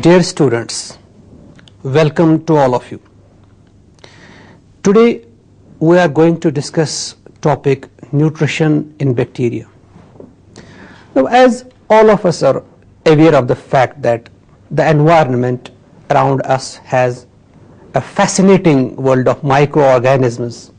Dear students, welcome to all of you. Today we are going to discuss topic nutrition in bacteria. Now as all of us are aware of the fact that the environment around us has a fascinating world of microorganisms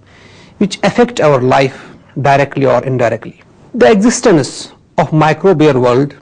which affect our life directly or indirectly. The existence of microbial world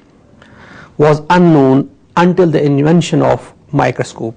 was unknown until the invention of microscope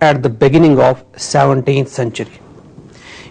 at the beginning of 17th century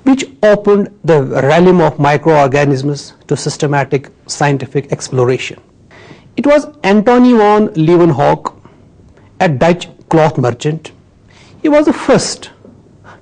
which opened the realm of microorganisms to systematic scientific exploration. It was Antony van Leeuwenhoek, a Dutch cloth merchant. He was the first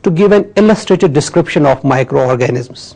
to give an illustrated description of microorganisms.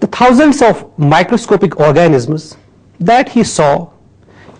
The thousands of microscopic organisms that he saw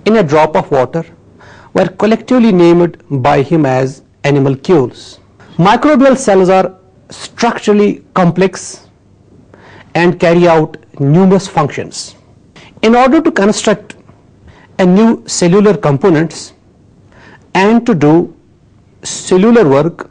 in a drop of water were collectively named by him as animalcules. Microbial cells are structurally complex and carry out numerous functions. In order to construct a new cellular components and to do cellular work,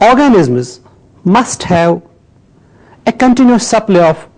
organisms must have a continuous supply of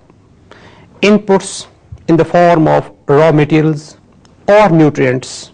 inputs in the form of raw materials or nutrients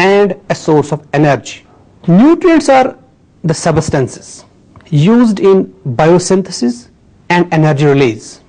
and a source of energy. Nutrients are the substances used in biosynthesis and energy release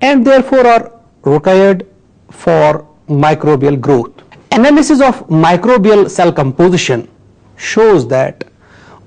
and therefore are required for microbial growth. Analysis of microbial cell composition shows that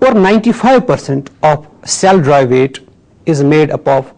over 95% of cell dry weight is made up of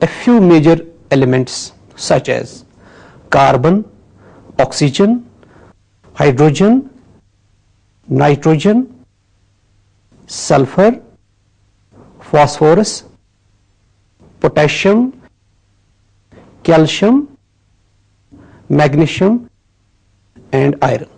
a few major elements such as carbon, oxygen, hydrogen, nitrogen, sulfur, phosphorus, potassium, calcium, magnesium and iron.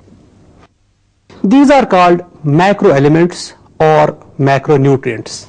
These are called macroelements or macronutrients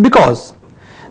because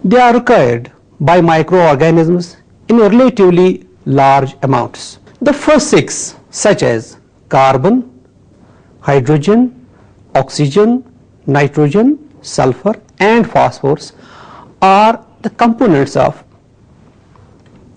they are required by microorganisms in relatively large amounts. The first six such as carbon, hydrogen, oxygen, nitrogen, sulfur and phosphorus are the components of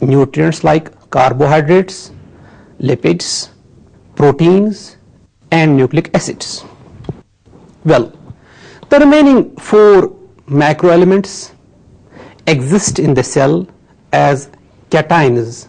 nutrients like carbohydrates, lipids, proteins and nucleic acids. Well, the remaining four macroelements exist in the cell as cations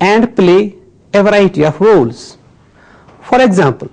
and play a variety of roles. For example,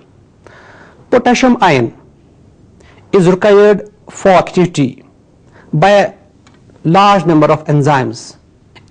potassium ion is required for activity by a large number of enzymes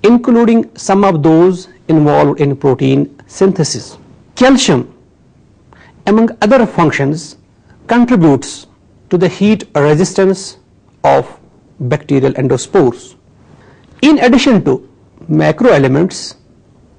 including some of those involved in protein synthesis. Calcium among other functions contributes to the heat resistance of bacterial endospores. In addition to macroelements,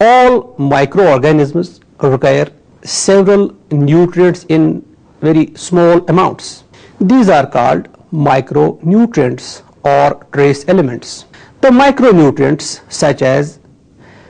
all microorganisms require several nutrients in very small amounts. These are called micronutrients or trace elements. The micronutrients such as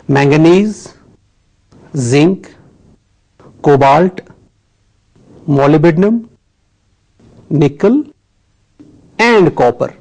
manganese, zinc, cobalt, molybdenum, nickel and copper.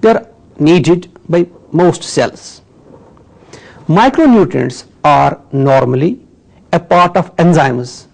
They are needed by most cells. Micronutrients are normally a part of enzymes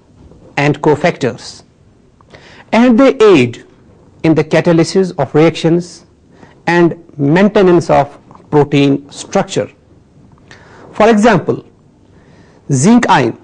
and cofactors and they aid in the catalysis of reactions and maintenance of protein structure. For example, zinc ion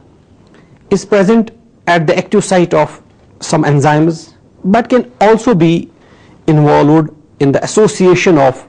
is present at the active site of some enzymes but can also be involved in the association of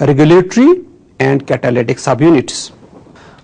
regulatory and catalytic subunits.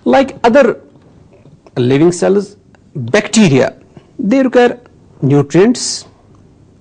Like other living cells, bacteria, they require nutrients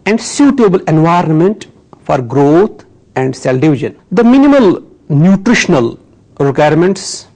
and suitable environment for growth and cell division. The minimal nutritional requirements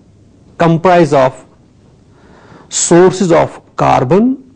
comprise of sources of carbon,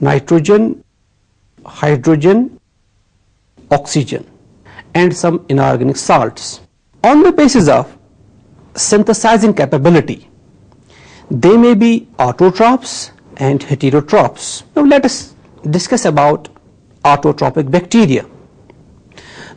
nitrogen, hydrogen, oxygen and some inorganic salts. On the basis of synthesizing capability, they may be autotrophs and heterotrophs. Now let us discuss about autotrophic bacteria.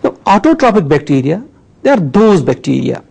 Now autotrophic bacteria, they are those bacteria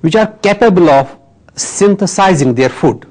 which are capable of synthesizing their food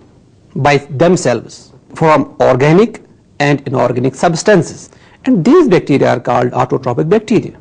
by themselves from organic and inorganic substances and these bacteria are called autotrophic bacteria.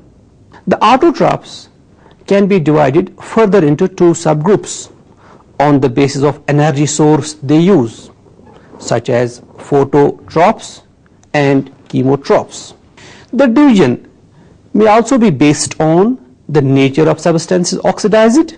The autotrophs can be divided further into two subgroups on the basis of energy source they use such as phototrophs and chemotrophs. The division may also be based on the nature of substances oxidized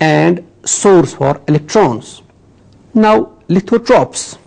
and source for electrons. Now lithotrophs.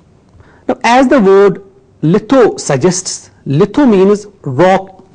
Now as the word litho suggests, litho means rock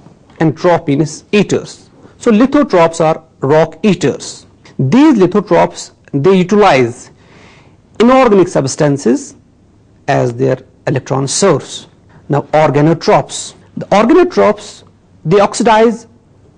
and trop means eaters. So lithotrophs are rock eaters. These lithotrophs they utilize inorganic substances as their electron source. Now organotrophs. The organotrophs they oxidize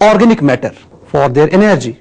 organic matter for their energy.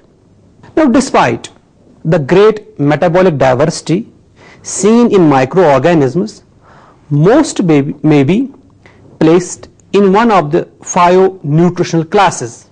Now despite the great metabolic diversity seen in microorganisms, most may be, may be placed in one of the five nutritional classes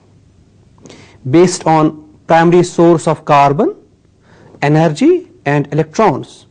based on primary source of carbon, energy and electrons.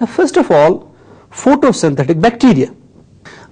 Now first of all, photosynthetic bacteria.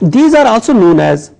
These are also known as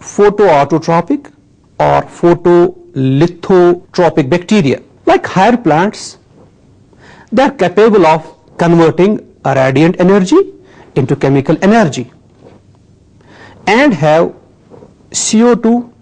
photoautotropic or photolithotropic bacteria. Like higher plants, they are capable of converting radiant energy into chemical energy and have CO2,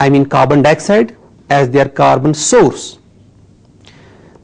I mean carbon dioxide as their carbon source.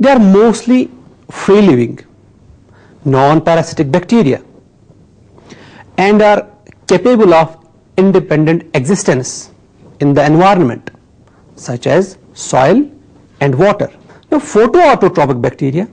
They are mostly free living, non-parasitic bacteria and are capable of independent existence in the environment such as soil and water. Now photoautotropic bacteria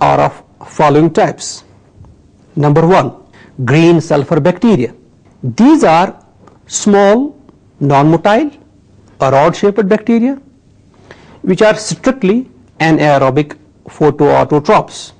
are of following types. Number one, green sulfur bacteria. These are small, non-motile or rod-shaped bacteria which are strictly anaerobic photoautotrophs.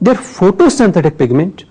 Their photosynthetic pigment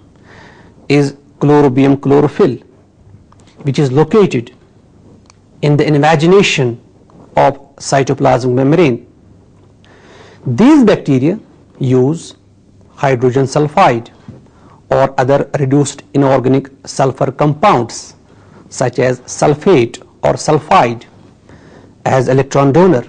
is chlorobium chlorophyll which is located in the invagination of cytoplasmic membrane. These bacteria use hydrogen sulfide or other reduced inorganic sulfur compounds such as sulfate or sulfide as electron donor.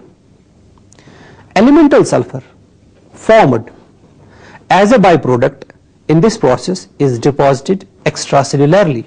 Elemental sulfur formed as a byproduct in this process is deposited extracellularly.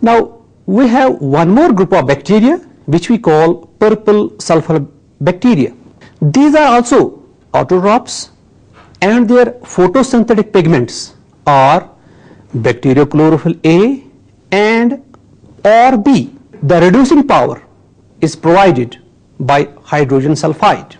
Now we have one more group of bacteria which we call purple sulfur bacteria. These are also autotrophs and their photosynthetic pigments are bacteriochlorophyll A and or B. The reducing power is provided by hydrogen sulfide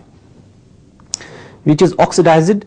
which is oxidized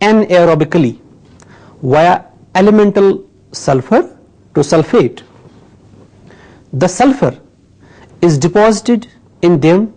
anaerobically via elemental sulfur to sulfate. The sulfur is deposited in them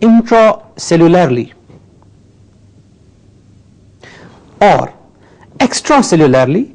intracellularly or extracellularly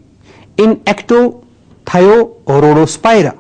in ectothiorhodospira.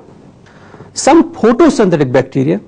Some photosynthetic bacteria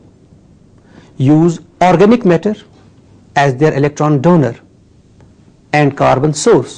use organic matter as their electron donor and carbon source.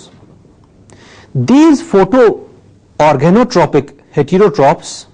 These photoorganotropic heterotrophs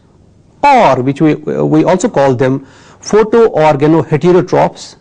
or which we, we also call them photoorganoheterotrophs,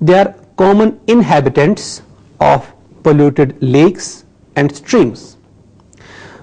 they are common inhabitants of polluted lakes and streams.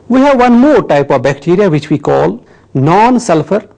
We have one more type of bacteria which we call non-sulfur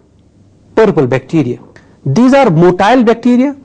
purple bacteria. These are motile bacteria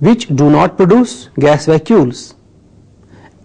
which do not produce gas vacuoles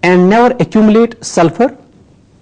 and never accumulate sulfur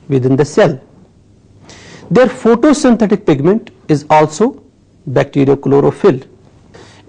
within the cell. Their photosynthetic pigment is also bacteriochlorophyll.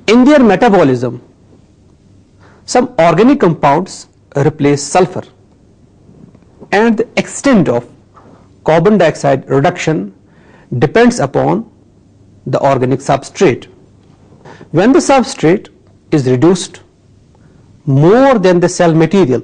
In their metabolism, some organic compounds replace sulfur and the extent of carbon dioxide reduction depends upon the organic substrate. When the substrate is reduced more than the cell material,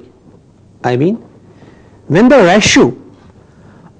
I mean when the ratio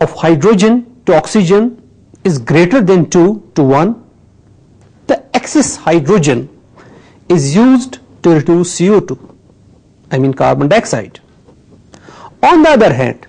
of hydrogen to oxygen is greater than 2 to 1, the excess hydrogen is used to reduce CO2, I mean carbon dioxide. On the other hand,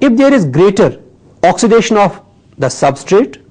if there is greater oxidation of the substrate,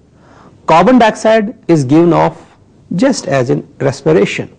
carbon dioxide is given off just as in respiration.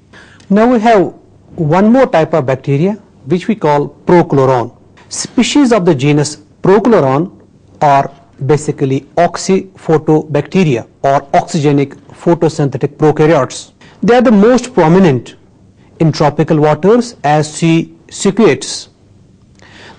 Now we have one more type of bacteria which we call prochloron. Species of the genus prochloron are basically oxyphotobacteria or oxygenic photosynthetic prokaryotes. They are the most prominent in tropical waters as sea cichlids.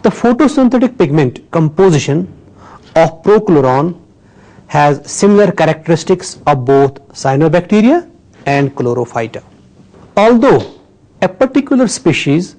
The photosynthetic pigment composition of prochloron has similar characteristics of both cyanobacteria and chlorophyta. Although a particular species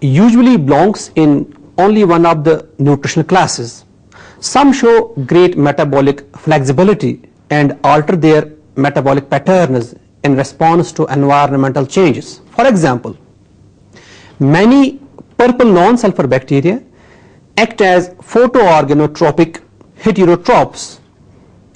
usually belongs in only one of the nutritional classes, some show great metabolic flexibility and alter their metabolic patterns in response to environmental changes. For example, many purple non-sulfur bacteria act as photoorganotropic heterotrophs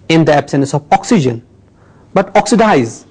in the absence of oxygen but oxidize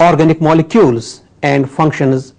organic molecules and functions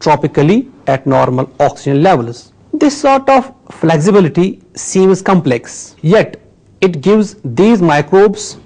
chemoorganotropically at normal oxygen levels. This sort of flexibility seems complex, yet it gives these microbes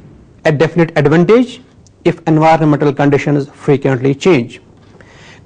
a definite advantage if environmental conditions frequently change.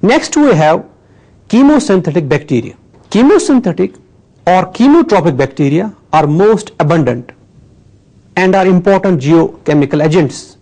Next we have chemosynthetic bacteria. Chemosynthetic or chemotropic bacteria are most abundant and are important geochemical agents.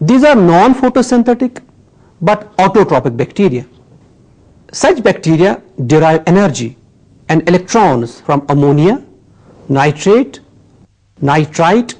These are non-photosynthetic but autotrophic bacteria. Such bacteria derive energy and electrons from ammonia, nitrate, nitrite,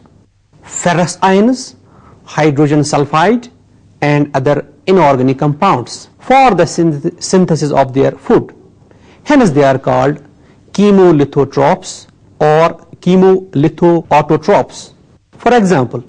ferrous ions, hydrogen sulfide and other inorganic compounds for the synth synthesis of their food. Hence they are called chemolithotrophs or chemolithoautotrophs. For example,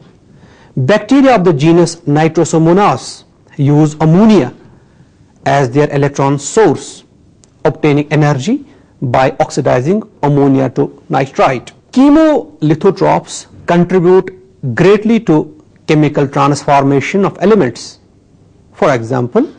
bacteria of the genus Nitrosomonas use ammonia as their electron source, obtaining energy by oxidizing ammonia to nitrite. Chemolithotrophs contribute greatly to chemical transformation of elements. For example,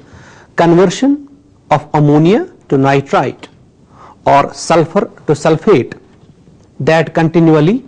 conversion of ammonia to nitrite or sulfur to sulfate that continually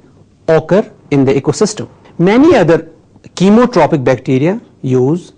occur in the ecosystem. Many other chemotropic bacteria use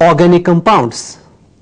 organic compounds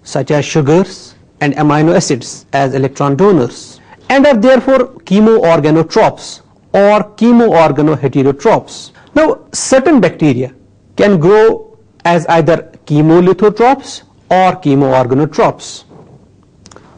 such as sugars and amino acids as electron donors and are therefore chemoorganotrophs or chemoorganoheterotrophs. Now certain bacteria can grow as either chemolithotrophs or chemoorganotrophs.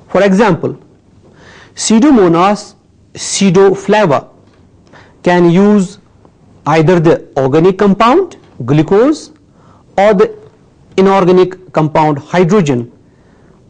For example, Pseudomonas pseudoflava can use either the organic compound glucose or the inorganic compound hydrogen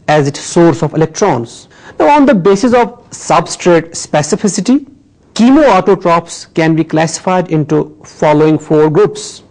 as its source of electrons. Now on the basis of substrate specificity, chemoautotrophs can be classified into following four groups.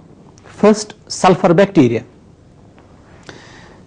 First, sulfur bacteria.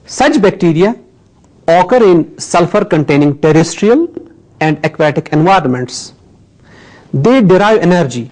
Such bacteria occur in sulfur containing terrestrial and aquatic environments. They derive energy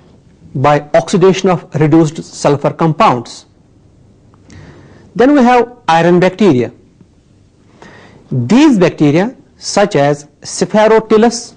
by oxidation of reduced sulfur compounds then we have iron bacteria. These bacteria such as Sphaerotilus,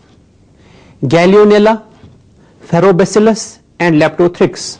Gallionella, Ferrobacillus and Leptothrix,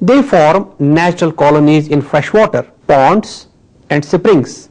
they form natural colonies in freshwater, ponds and springs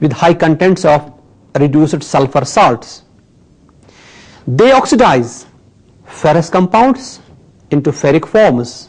with high contents of reduced sulfur salts. They oxidize ferrous compounds into ferric forms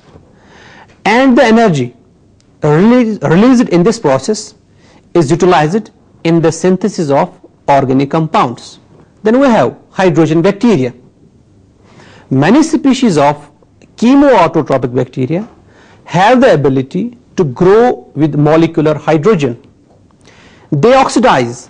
and the energy released in this process is utilized in the synthesis of organic compounds. Then we have hydrogen bacteria. Many species of chemoautotropic bacteria have the ability to grow with molecular hydrogen. They oxidize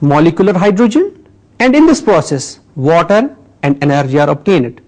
molecular hydrogen and in this process water and energy are obtained.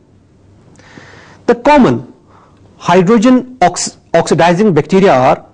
The common hydrogen ox oxidizing bacteria are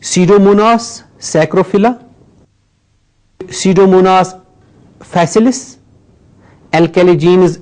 Pseudomonas saccharophila, Pseudomonas facilis, Alcaligenes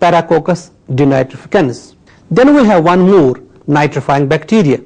Paracoccus denitrificans. Then we have one more nitrifying bacteria.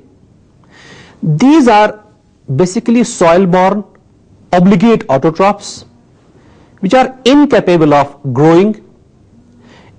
These are basically soil-borne obligate autotrophs which are incapable of growing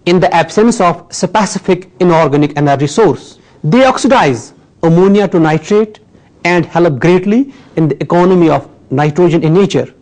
in the absence of specific inorganic energy source. They oxidize ammonia to nitrate and help greatly in the economy of nitrogen in nature.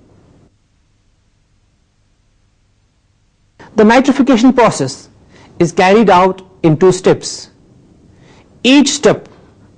The nitrification process is carried out in two steps. Each step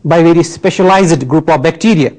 by very specialized group of bacteria.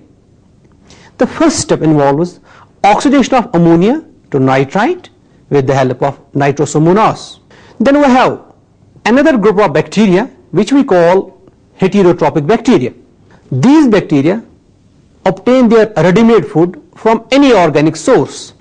The first step involves oxidation of ammonia to nitrite with the help of nitrosomonas. Then we have another group of bacteria which we call heterotrophic bacteria. These bacteria obtain their ready-made food from any organic source.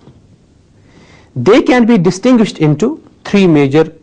They can be distinguished into three major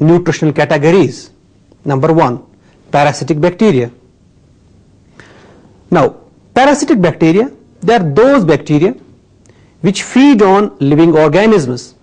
nutritional categories. Number one, parasitic bacteria. Now, parasitic bacteria, they are those bacteria which feed on living organisms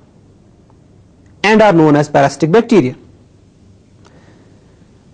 and are known as parasitic bacteria.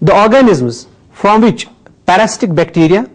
The organisms from which parasitic bacteria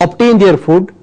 obtain their food,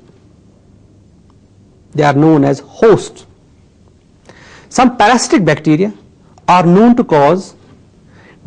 they are known as hosts. Some parasitic bacteria are known to cause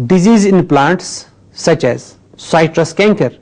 disease in plants such as citrus canker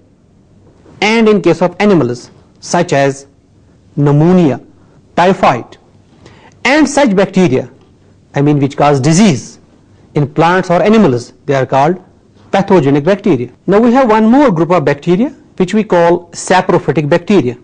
and in case of animals such as pneumonia, typhoid and such bacteria I mean which cause disease in plants or animals they are called pathogenic bacteria. Now we have one more group of bacteria which we call saprophytic bacteria.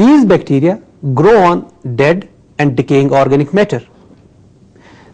These bacteria grow on dead and decaying organic matter.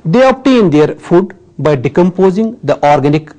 They obtain their food by decomposing the organic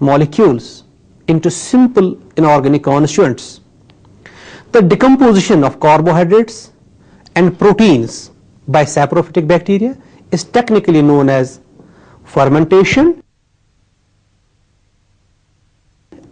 molecules into simple inorganic constituents. The decomposition of carbohydrates and proteins by saprophytic bacteria is technically known as fermentation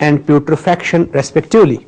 and putrefaction respectively.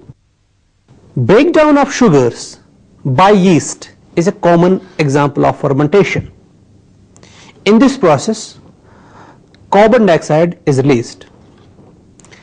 Breakdown of sugars by yeast is a common example of fermentation. In this process, carbon dioxide is released.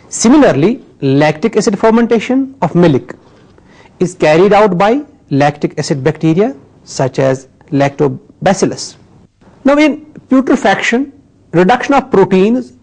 Similarly, lactic acid fermentation of milk is carried out by lactic acid bacteria such as lactobacillus. Now in putrefaction, reduction of proteins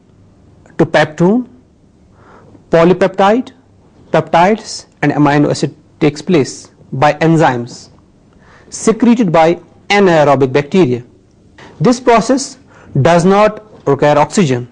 to peptone, polypeptide, peptides and amino acid takes place by enzymes secreted by anaerobic bacteria. This process does not require oxygen,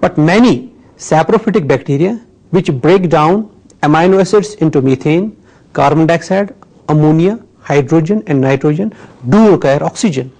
but many saprophytic bacteria which break down amino acids into methane, carbon dioxide, ammonia, hydrogen and nitrogen do require oxygen.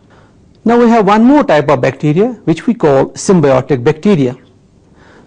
Now we have one more type of bacteria which we call symbiotic bacteria.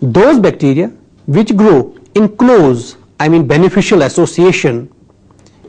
Those bacteria which grow in close, I mean beneficial association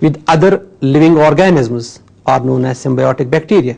with other living organisms are known as symbiotic bacteria.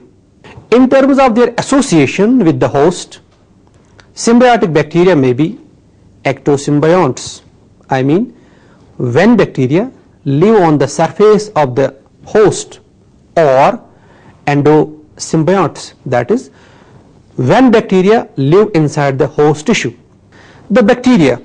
In terms of their association with the host, symbiotic bacteria may be ectosymbionts. I mean when bacteria live on the surface of the host or endosymbionts, that is when bacteria live inside the host tissue. The bacteria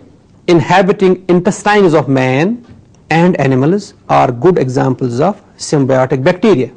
inhabiting intestines of man and animals are good examples of symbiotic bacteria.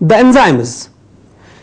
The enzymes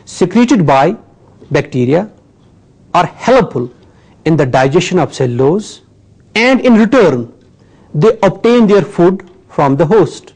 secreted by bacteria are helpful in the digestion of cellulose and in return they obtain their food from the host.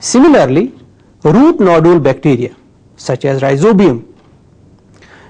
Similarly, root nodule bacteria such as rhizobium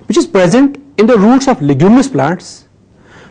which is present in the roots of leguminous plants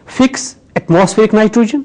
fix atmospheric nitrogen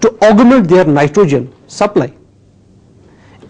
to augment their nitrogen supply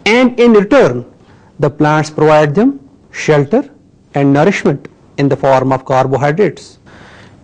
and in return the plants provide them shelter and nourishment in the form of carbohydrates.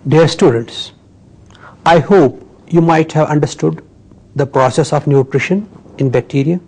Dear students, I hope you might have understood the process of nutrition in bacteria,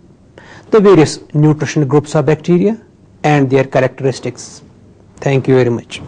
the various nutritional groups of bacteria and their characteristics. Thank you very much.